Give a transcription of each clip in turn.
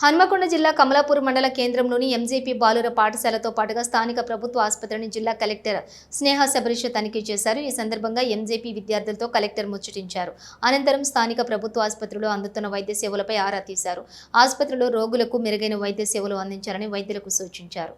హన్మకొండ జిల్లా కమలాపూర్ మండల కేంద్రంలోని ఎంజేపీ బాలుర పాఠశాలతో పాటుగా స్థానిక ప్రభుత్వ ఆసుపత్రిని జిల్లా కలెక్టర్ స్నేహ శబరీష తనిఖీ చేశారు. ఈ సందర్భంగా ఎంజేపీ విద్యార్థులతో కలెక్టర్ ముచ్చటించారు. అనంతరం స్థానిక ప్రభుత్వ ఆసుపత్రిలో అందుతున్న వైద్య సేవలపై ఆరా తీశారు. ఆసుపత్రిలో రోగులకు మెరుగైన వైద్య సేవలు అందించాలని వైద్యులకు సూచించారు.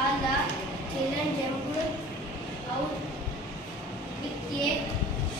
out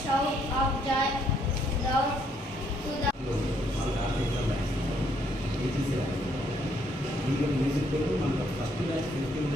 shout of joy love to the దీంట్లో మ్యూజిక్ మనకు first batch fifteen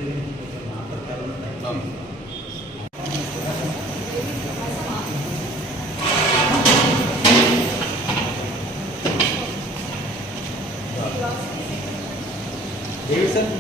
David sir?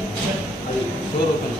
అది డోర్ ఓపెన్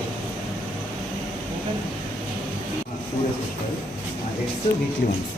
సీరియస్ వస్తుంది ఎక్స్ వీక్లీ వన్స్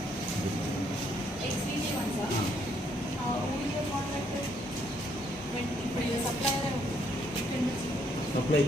సప్లై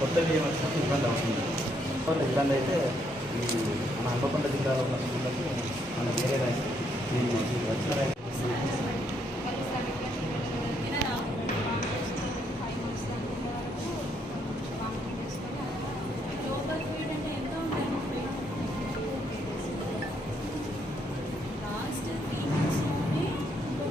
కొత్తది బియ్యం ఇబ్బంది అవుతుంది. ఇబ్బంది అయితే ఈ మన హన్మకొండ జిల్లాలో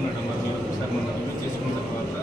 చెప్తాం మరి మేము సార్ మనం రివ్యూ చేసుకున్న తర్వాత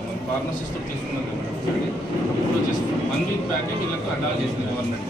మన ఫార్మసిస్తో తీసుకున్నాం కదా మేడం. ఒకసారి ఇప్పుడు వచ్చేసి వన్ వీక్ బ్యాకే వీళ్ళకు అడాల్ చేసింది గవర్నమెంట్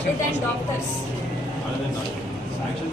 స్టేట్ డాక్టర్స్ శాంక్షన్